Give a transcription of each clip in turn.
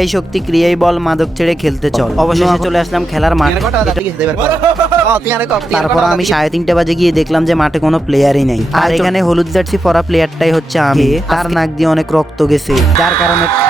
এই শক্তি ক্রিয়াই বল মাদক ছেড়ে খেলতে চল। অবশেষে চলে। আসলাম খেলার মাঠে। তারপর আমি সাড়ে তিনটে বাজে গিয়ে দেখলাম যে মাঠে কোনো প্লেয়ারই নেই। আর এখানে হলুদ জার্সি পরা প্লেয়ারটাই হচ্ছে আমি। তার নাক দিয়ে অনেক রক্ত গেছে। যার কারণে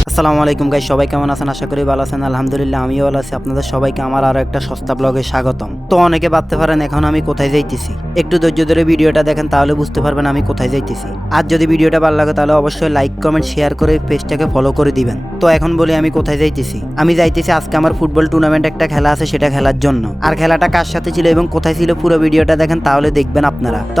আসসালামু আলাইকুম গাই সবাই কেমন আছেন? আশা করি ভালো আছেন। আলহামদুলিল্লাহ, আমিও ভালো আছি। আপনাদের সবাইকে আমার আরও একটা সস্তা ব্লগে স্বাগতম। তো অনেকে ভাবতে পারেন, এখন আমি কোথায় যাইতেছি? একটু ধৈর্য ধরে ভিডিওটা দেখেন, তাহলে বুঝতে পারবেন আমি কোথায় যাইতেছি। আর যদি ভিডিওটা ভালো লাগে, তাহলে অবশ্যই লাইক কমেন্ট শেয়ার করে পেজটাকে ফলো করে দিবেন। তো এখন বলি আমি কোথায় যাইতেছি? আমি যাইতেছি আজকে আমার ফুটবল টুর্নামেন্ট একটা খেলা আছে, সেটা খেলার জন্য। আর খেলাটা কার সাথে ছিল এবং কোথায় ছিল পুরো ভিডিওটা দেখেন, তাহলে দেখবেন আপনারা। তো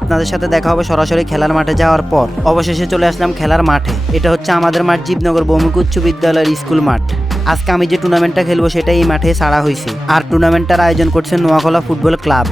আপনাদের সাথে দেখা হবে সরাসরি খেলার মাঠে যাওয়ার পর। অবশেষে চলে আসলাম খেলার মাঠে। এটা হচ্ছে আমাদের মাঠ, জীবনগর উচ্চ বিদ্যালয়ের স্কুল মাঠ। আজকে আমি যে টুর্নামেন্টটা খেলব সেটা এই মাঠে ছাড়া হয়েছে আর টুর্নামেন্টটার আয়োজন করছে নোয়াখলা ফুটবল ক্লাব।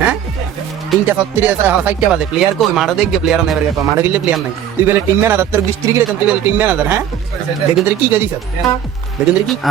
হ্যাঁ? তিনটা ষাটটা বাজে। নাই নাই। তুই হ্যাঁ? তোর কি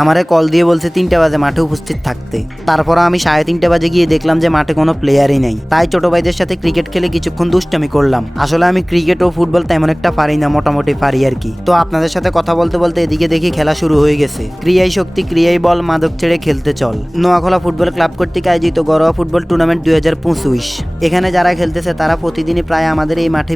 আমারে কল দিয়ে বলছে তিনটা বাজে মাঠে উপস্থিত থাকতে। তারপর আমি সাড়ে তিনটা বাজে গিয়ে দেখলাম যে মাঠে কোনো প্লেয়ারই নেই। তাই ছোট ভাইদের সাথে ক্রিকেট খেলে কিছুক্ষণ দুষ্টামি করলাম। আসলে আমি ক্রিকেট ও ফুটবল তেমন একটা পারি না, মোটামুটি পারি আর কি। তো আপনাদের সাথে কথা বলতে বলতে এদিকে দেখি খেলা শুরু হয়ে গেছে। ক্রিয়াই শক্তি, ক্রিয়াই বল, মাদক ছেড়ে খেলতে চল। নোয়াখলা ফুটবল ক্লাব কর্তৃক আয়োজিত ঘরোয়া ফুটবল টুর্নামেন্ট দুই হাজার পঁচিশ। এখানে যারা খেলতেছে, তারা প্রতিদিনই প্রায় আমাদের এই মাঠে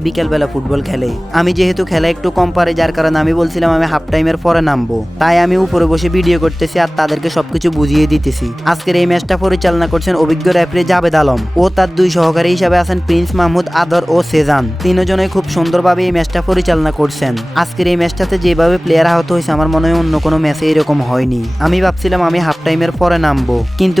বিকেলবেলা ফুটবল খেলে। আমি যেহেতু খেলা একটু কম পারে, যার কারণে আমি বলছিলাম আমি হাফ টাইমের পরে নামবো। তাই আমি উপরে বসে ভিডিও করতেছি আর তাদেরকে সবকিছু বুঝিয়ে দিতেছি। আজকের এই ম্যাচটা পরিচালনা করছেন অভিজ্ঞ রেফারি জাবেদ আলম ও তার দুই সহকারী হিসাবে আছেন প্রিন্স মাহমুদ আদর ও সেজান। তিনজনই খুব সুন্দরভাবে এই ম্যাচটা পরিচালনা করছেন। আজকের এই ম্যাচটাতে যেভাবে প্লেয়ার আহত হয়েছে, আমার মনে হয় অন্য কোনো ম্যাচে এরকম হয়নি। আমি ভাবছিলাম আমি হাফ টাইমের পরে নামবো। কিন্তু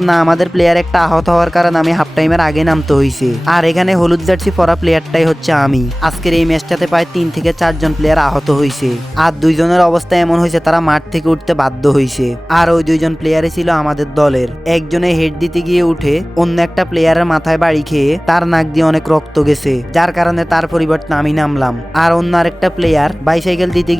না, আমাদের প্লেয়ার একটা আহত হওয়ার কারণে আমি হাফ টাইমের আগে নামতে হয়েছে। আর এখানে হলুদ জার্সি পরা প্লেয়ারটাই হচ্ছে আমি। আজকের এই ম্যাচটাতে প্রায় তিন থেকে চারজন প্লেয়ার আহত হয়েছে। আর দুইজনের অবস্থা এমন হয়েছে, তারা মাঠ থেকে উঠতে বাধ্য হয়েছে আর ওই দুইজন প্লেয়ারই ছিল আমাদের দলের। একজনে হেড দিতে গিয়ে উঠে অন্য একটা প্লেয়ারের মাথায় বাড়ি খেয়ে তার নাক দিয়ে অনেক রক্ত গেছে, যার কারণে তার পরিবর্তে আমি নামলাম। আর অন্য আরেকটা প্লেয়ার বাইসাইকেল দিতে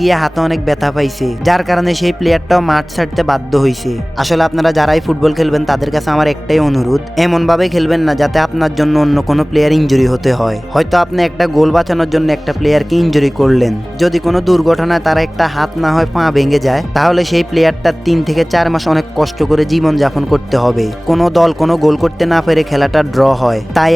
গিয়ে হাতে অনেক ব্যথা পাইছে, যার কারণে সেই প্লেয়ারটাও মাঠ ছাড়তে বাধ্য হয়েছে আসলে আপনারা যারাই ফুটবল খেলবেন, তাদের কাছে আমার একটাই অনুরোধ এমন ভাবে খেলবেন না যাতে আপনার জন্য অন্য কোনো প্লেয়ার ইনজুরি হতে হয়। হয়তো আপনি একটা গোল বাঁচানোর জন্য একটা প্লেয়ারকে ইঞ্জুরি করলেন। যদি কোনো দুর্ঘটনায় তারা একটা হাত না হয় পা ভেঙে যায়, তাহলে সেই প্লেয়ারটার তিন থেকে চার মাস অনেক কষ্ট করে জীবন যাপন করতে হবে। কোনো দল কোনো গোল করতে না পেরে খেলাটা ড্র হয়। তাই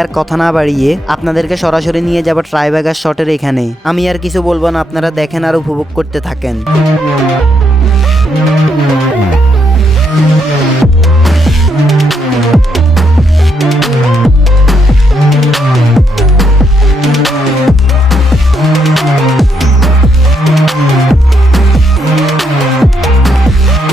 আর কথা না বাড়িয়ে আপনাদেরকে সরাসরি নিয়ে যাব ট্রাইব্যাগার শটের এখানে। আমি আর কিছু বলব না, আপনারা দেখেন আর উপভোগ করতে থাকেন।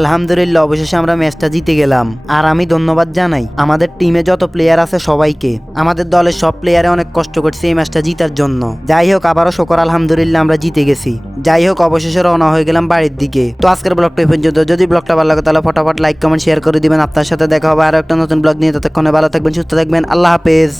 আলহামদুলিল্লাহ, অবশেষে আমরা ম্যাচটা জিতে গেলাম। আর আমি ধন্যবাদ জানাই আমাদের টিমে যত প্লেয়ার আছে সবাইকে। আমাদের দলের সব প্লেয়ারে অনেক কষ্ট করছে এই ম্যাচটা জিতার জন্য। যাই হোক, আবারও শকর, আলহামদুলিল্লাহ, আমরা জিতে গেছি। যাই হোক, অবশেষে রওনা হয়ে গেলাম বাড়ির দিকে। তো আজকের ব্লগটা পর্যন্ত। যদি ব্লগটা ভালো লাগে, তাহলে ফটাফট লাইক কমেন্ট শেয়ার করে দিবেন। আপনার সাথে দেখা হবে আরও একটা নতুন ব্লগ নিয়ে। ততক্ষণে ভালো থাকবেন, সুস্থ থাকবেন। আল্লাহ হাফেজ।